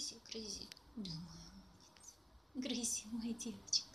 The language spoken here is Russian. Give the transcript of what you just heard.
Грызи, грызи. Думаю, умница. Грызи, моя девочка.